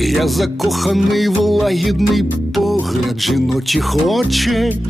Я закоханий в лагідний погляд жіночих очей.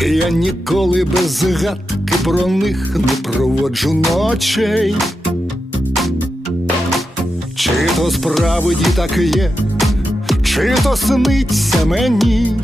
Я ніколи без згадки про них не проводжу ночей. Чи то справді так є, чи то сниться мені.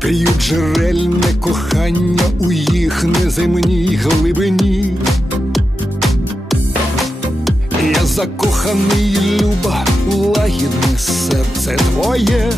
П'ю джерельне кохання у їх неземній глибині. Закоханий, люба, лагідне серце твоє.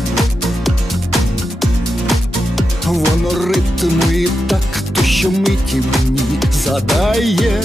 Воно ритмує так, то що миті мені задає.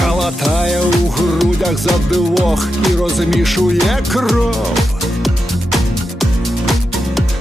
Калатає у грудях за двох і розмішує кров.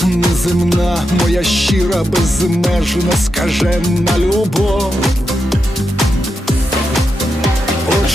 Неземна моя щира, безмежна, скажена любов.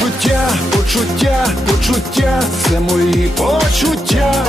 Почуття, почуття, почуття, це мої почуття.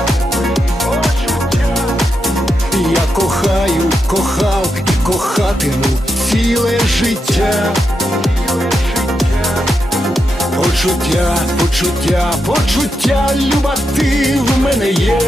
Я кохаю, кохав і кохатиму ціле життя. Почуття, почуття, почуття, люба ти в мене є.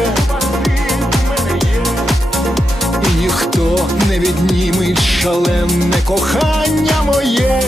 І ніхто не відніметь шалене кохання моє.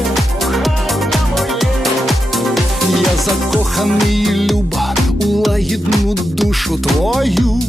Закоханий, люба, у лагідну душу твою.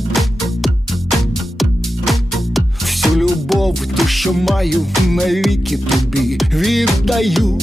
Всю любов, ту, що маю, навіки тобі віддаю.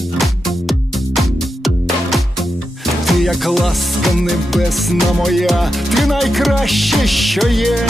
Ти як ласка небесна моя, ти найкраще, що є.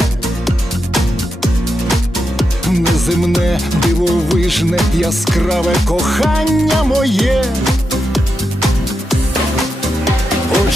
Неземне, дивовижне, яскраве кохання моє.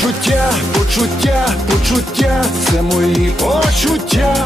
Почуття, почуття, почуття, це мої почуття.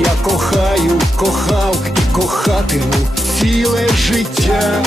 Я кохаю, кохав і кохатиму ціле життя.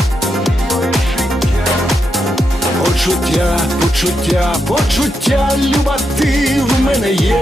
Почуття, почуття, почуття, люба ти в мене є.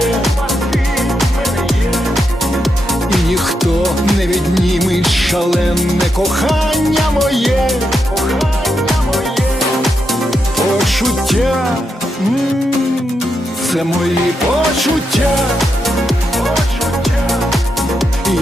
І ніхто не відніметь шалене кохання моє. Мої почуття.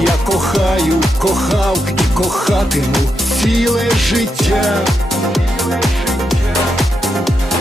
Я кохаю, кохав і кохатиму ціле життя.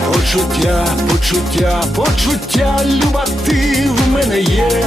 Почуття, почуття, почуття, люба ти в мене є.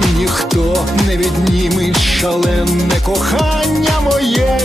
І ніхто не відніметь шалене кохання моє.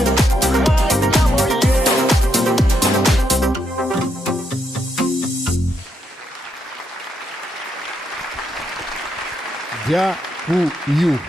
Дякую.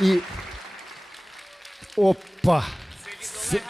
І опа. Це від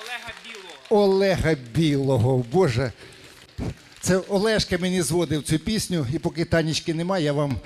Олега, Олега Білого. Олега Білого. Боже. Це Олешка мені зводив цю пісню, і поки танічки немає, я вам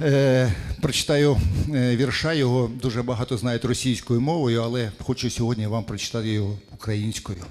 е, прочитаю е, вірша. Його дуже багато знають російською мовою, але хочу сьогодні вам прочитати його українською.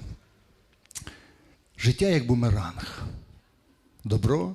Життя як бумеранг. Добро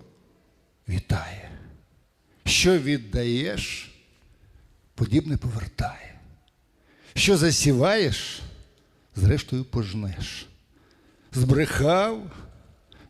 вітає. Що віддаєш, подібне повертає. Що засіваєш, зрештою пожнеш. Збрехав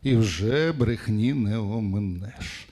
і вже брехні не оминеш.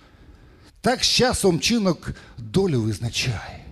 Так з часом чинок долю визначає.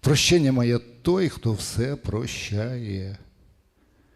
Прощення має той, хто все прощає.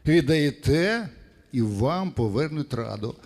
Віддаєте і вам повернуть раду.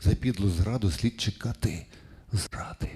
За підлу зраду слід чекати зради.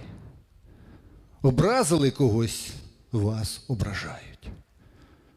Образили когось, вас ображають.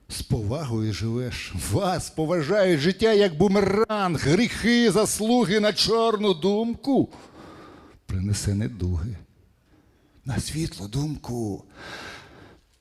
З повагою живеш, вас поважають життя як бумеранг, гріхи, заслуги на чорну думку. Принесе недуги. На світлу думку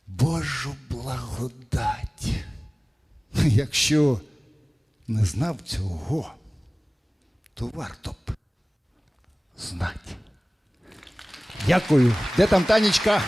Божу благодать. Якщо не знав цього, то варто б знати. Дякую. Де там Танечка?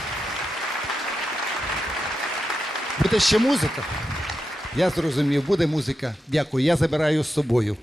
Буде ще музика? Я зрозумів, буде музика. Дякую. Я забираю з собою.